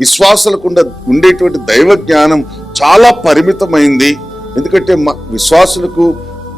విశ్వాసాలకు ఉండేటువంటి దైవ జ్ఞానం చాలా పరిమితమైంది. ఎందుకంటే విశ్వాసులకు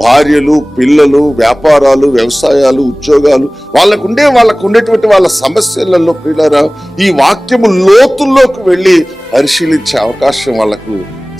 భార్యలు పిల్లలు వ్యాపారాలు వ్యవసాయాలు ఉద్యోగాలు వాళ్ళకు ఉండే వాళ్ళకు ఉండేటువంటి వాళ్ళ సమస్యలలో పిల్లరా ఈ వాక్యము లోతుల్లోకి వెళ్ళి పరిశీలించే అవకాశం వాళ్ళకు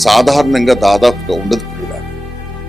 సాధారణంగా దాదాపుగా ఉండదు ప్రియులారా.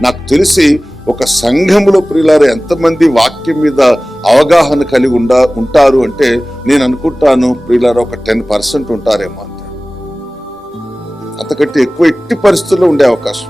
నాకు తెలిసి ఒక సంఘములో ప్రియులారా ఎంతమంది వాక్యం మీద అవగాహన కలిగి ఉండ ఉంటారు అంటే నేను అనుకుంటాను ప్రియులారా ఒక టెన్ పర్సెంట్ ఉంటారేమో అంతే. అంతకంటే ఎక్కువ ఎట్టి పరిస్థితుల్లో ఉండే అవకాశం.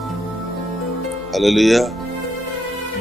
అలలియా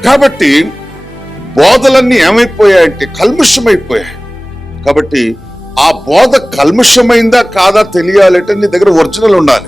కాబట్టి బోధలన్నీ ఏమైపోయాయంటే కల్ముషమైపోయాయి. కాబట్టి ఆ బోధ కల్ముషమైందా కాదా తెలియాలంటే నీ దగ్గర ఒరిజినల్ ఉండాలి.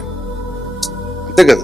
అంతే కదా.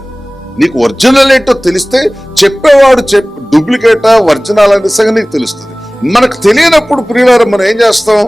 నీకు ఒరిజినల్ ఏంటో తెలిస్తే చెప్పేవాడు చెప్ డూప్లికేటా ఒరిజినల్ అనే సంగతి నీకు తెలుస్తుంది. మనకు తెలియనప్పుడు ప్రియులారా మనం ఏం చేస్తాం?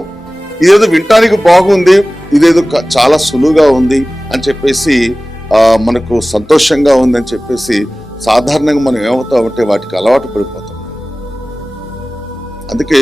ఇదేదో వినటానికి బాగుంది ఇదేదో చాలా సులువుగా ఉంది అని చెప్పేసి మనకు సంతోషంగా ఉంది అని చెప్పేసి సాధారణంగా మనం ఏమవుతామంటే వాటికి అలవాటు పడిపోతాం. అందుకే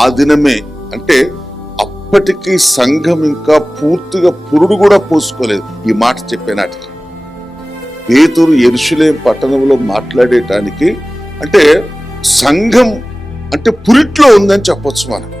ఆ దినమే అంటే అప్పటికి సంఘం ఇంకా పూర్తిగా పురుడు కూడా పోసుకోలేదు ఈ మాట చెప్పే నాటికి. పేతురు ఎరుషులేం పట్టణంలో మాట్లాడేటానికి అంటే సంఘం అంటే పురిట్లో ఉందని చెప్పొచ్చు మనం.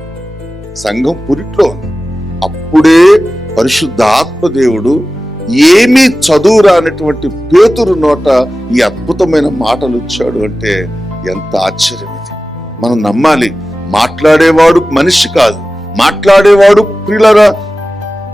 సంఘం పురిట్లో ఉంది. అప్పుడే పరిశుద్ధాత్మ దేవుడు ఏమీ చదువు రానటువంటి పేతురు నోట ఈ అద్భుతమైన మాటలు ఇచ్చాడు అంటే ఎంత ఆశ్చర్యం ఇది. మనం నమ్మాలి మాట్లాడేవాడు మనిషి కాదు మాట్లాడేవాడు ప్రియులరా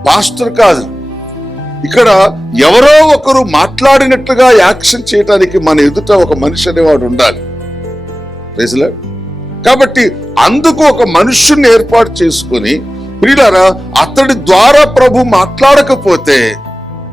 పాస్టర్ కాదు. ఇక్కడ ఎవరో ఒకరు మాట్లాడినట్లుగా యాక్షన్ చేయటానికి మన ఎదుట ఒక మనిషి అనేవాడు ఉండాలి. Praise. కాబట్టి అందుకు ఒక మనుష్యుని ఏర్పాటు చేసుకొని ప్రియులారా అతడి ద్వారా ప్రభు మాట్లాడకపోతే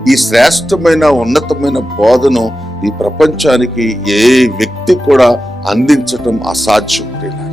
ఈ శ్రేష్టమైన ఉన్నతమైన బోధను ఈ ప్రపంచానికి ఏ వ్యక్తి కూడా అందించటం అసాధ్యం ప్రియులారా.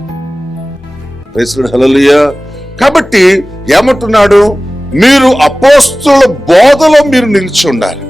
Praise కాబట్టి ఏమంటున్నాడు? మీరు అపోస్తుల బోధలో మీరు నిలిచి ఉండాలి.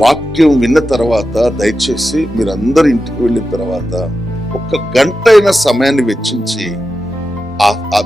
వాక్యం విన్న తర్వాత దయచేసి మీరు అందరు ఇంటికి వెళ్ళిన తర్వాత ఒక గంట అయిన సమయాన్ని వెచ్చించి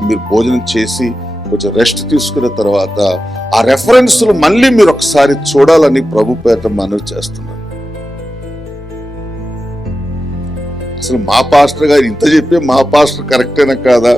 మీరు భోజనం చేసి కొంచెం రెస్ట్ తీసుకున్న తర్వాత ఆ రెఫరెన్స్లు మళ్ళీ మీరు ఒకసారి చూడాలని ప్రభు పేట మనవి చేస్తున్నాను. అసలు మా పాస్టర్ గారు ఇంత చెప్పి మా పాస్టర్ కరెక్టేనా కాదా?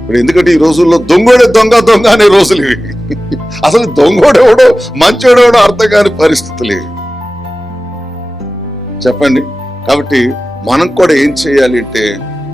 ఇప్పుడు ఎందుకంటే ఈ రోజుల్లో దొంగోడే దొంగ దొంగ అనే రోజులు ఇవి. అసలు దొంగోడెవడో మంచోడెవడో అర్థం కాని పరిస్థితులు ఇవి. చెప్పండి. కాబట్టి మనం కూడా ఏం చేయాలి అంటే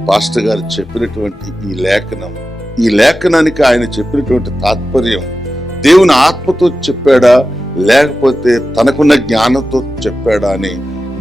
పాస్టర్ గారు చెప్పినటువంటి ఈ లేఖనం. ఈ లేఖనానికి ఆయన చెప్పినటువంటి తాత్పర్యం దేవుని ఆత్మతో చెప్పాడా లేకపోతే తనకున్న జ్ఞానంతో చెప్పాడా అని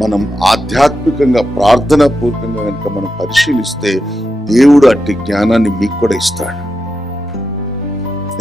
మనం ఆధ్యాత్మికంగా ప్రార్థనా పూర్వకంగా కనుక మనం పరిశీలిస్తే దేవుడు అట్టి జ్ఞానాన్ని మీకు కూడా ఇస్తాడు.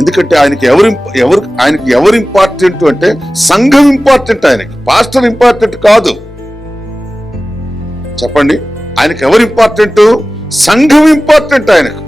ఎందుకంటే ఆయనకి ఎవరు ఎవరు ఆయనకి ఎవరు ఇంపార్టెంట్ అంటే సంఘం ఇంపార్టెంట్ ఆయనకి పాస్టర్ ఇంపార్టెంట్ కాదు. చెప్పండి. ఆయనకు ఎవరు ఇంపార్టెంట్ సంఘం ఇంపార్టెంట్ ఆయనకు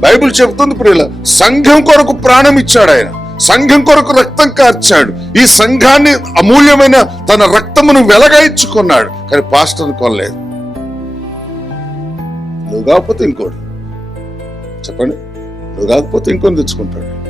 బైబిల్ చెబుతుంది ప్రియుల సంఘం కొరకు ప్రాణం ఇచ్చాడు ఆయన. సంఘం కొరకు రక్తం కార్చాడు. ఈ సంఘాన్ని అమూల్యమైన తన రక్తమును వెలగాయించుకున్నాడు. కానీ పాస్టర్ కొనలేదు. నువ్వు కాకపోతే ఇంకోటి చెప్పండి. నువ్వు కాకపోతే ఇంకొని తెచ్చుకుంటాడు.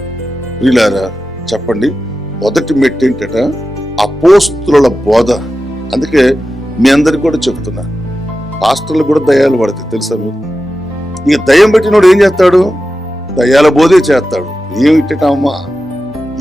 వీళ్ళారా చెప్పండి. మొదటి మెట్టు ఏంటట? అపోస్తుల బోధ. అందుకే మీ అందరికి కూడా చెప్తున్నా. పాస్టర్లు కూడా దయాలు పడతాయి తెలుసా మీరు ఇక దయ్యం పెట్టినోడు ఏం చేస్తాడు? దయ్యాల బోధే చేస్తాడు. ఏం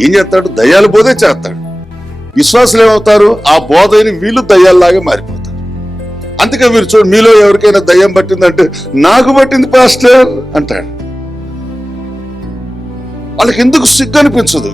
ఏం చేస్తాడు? దయ్యాల బోధే చేస్తాడు. విశ్వాసులు ఏమవుతారు? ఆ బోధని వీళ్ళు దయ్యాల్లాగా మారిపోతారు. అందుకే మీరు చూడు మీలో ఎవరికైనా దయ్యం పట్టిందంటే నాకు పట్టింది పాస్టర్ అంటాడు. వాళ్ళకి ఎందుకు సిగ్గు అనిపించదు?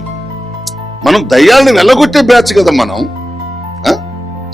మనం దయ్యాలను వెళ్ళగొట్టే బ్యాచ్ కదా మనం.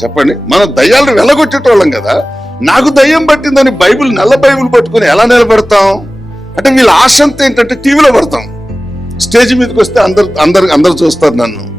చెప్పండి. మనం దయ్యాలను వెళ్ళగొట్టేటోళ్ళం కదా. నాకు దయ్యం పట్టిందని బైబిల్ నల్ల బైబిల్ పట్టుకొని ఎలా నిలబడతాం? అంటే వీళ్ళ ఆశంత ఏంటంటే టీవీలో పడతాం. స్టేజ్ మీదకి వస్తే అందరు అందరు అందరు చూస్తారు నన్ను.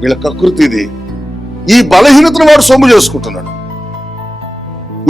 వీళ్ళ కకృతి ఇది. ఈ బలహీనతను వాడు సొమ్ము చేసుకుంటున్నాడు.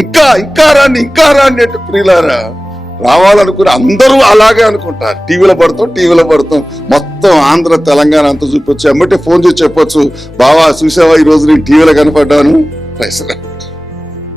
ఇంకా ఇంకా రాండి ఇంకా రాండి అంటే ప్రియులారా రావాలనుకుని అందరూ అలాగే అనుకుంటారు. టీవీలో పడతాం టీవీలో పడతాం. మొత్తం ఆంధ్ర తెలంగాణ అంతా చూపొచ్చు. ఎమ్మటే ఫోన్ చేసి చెప్పొచ్చు. బావా చూసావా ఈరోజు నేను టీవీలో కనపడ్డాను? ప్రైసరా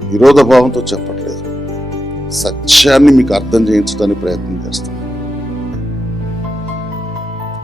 విరోధ భావంతో చెప్పట్లేదు. సత్యాన్ని మీకు అర్థం చేయించడానికి ప్రయత్నం చేస్తాను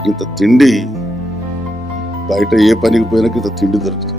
ఇంత తిండి బయట ఏ పనికి పోయినా ఇంత తిండి దొరుకుతుంది.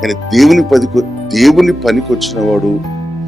కానీ దేవుని పదికి దేవుని పనికొచ్చిన వాడు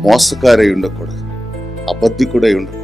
మోసకారి అయి ఉండకూడదు. అబద్ధికుడై ఉండకూడదు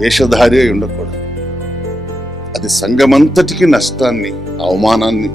వేషధారి అయి ఉండకూడదు. అది సంఘమంతటికి నష్టాన్ని అవమానాన్ని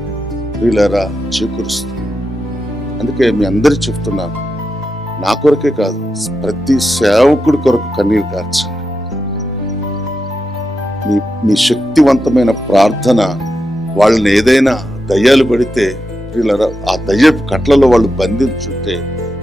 ప్రియులారా చేకూరుస్తుంది. అందుకే మీ అందరూ చెప్తున్నాను నా కొరకే కాదు ప్రతి సేవకుడి కొరకు కన్నీరు కార్చండి మీ మీ శక్తివంతమైన ప్రార్థన వాళ్ళని ఏదైనా దయ్యాలు పడితే ప్రియులారా, ఆ దయ్యపు కట్లలో వాళ్ళు బంధించుంటే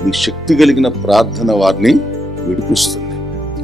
మీ శక్తి కలిగిన ప్రార్థన వారిని విడిపిస్తుంది.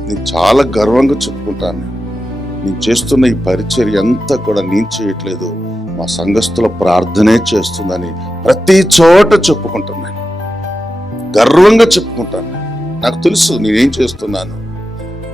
నేను చాలా గర్వంగా చెప్పుకుంటాను. నేను. చేస్తున్న ఈ పరిచర్య అంతా కూడా నేను చేయట్లేదు. మా సంఘస్థుల ప్రార్థనే చేస్తుందని ప్రతి చోట చెప్పుకుంటున్నాను. గర్వంగా చెప్పుకుంటాను. నాకు తెలుసు నేనేం చేస్తున్నాను.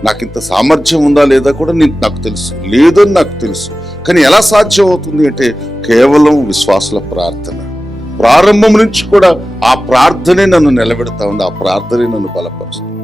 నాకు ఇంత సామర్థ్యం ఉందా లేదా కూడా నేను నాకు తెలుసు. లేదని నాకు తెలుసు. కానీ ఎలా సాధ్యం అవుతుంది అంటే కేవలం విశ్వాసుల ప్రార్థన. ప్రారంభం నుంచి కూడా ఆ ప్రార్థనే నన్ను నిలబెడతా ఉంది. ఆ ప్రార్థనే నన్ను బలపరుస్తుంది.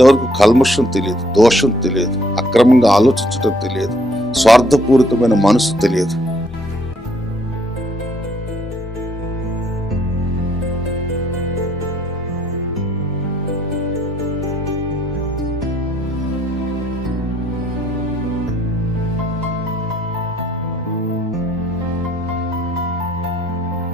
ఇంతవరకు కల్మషం తెలియదు దోషం తెలియదు అక్రమంగా ఆలోచించడం తెలియదు స్వార్థపూరితమైన మనసు తెలియదు.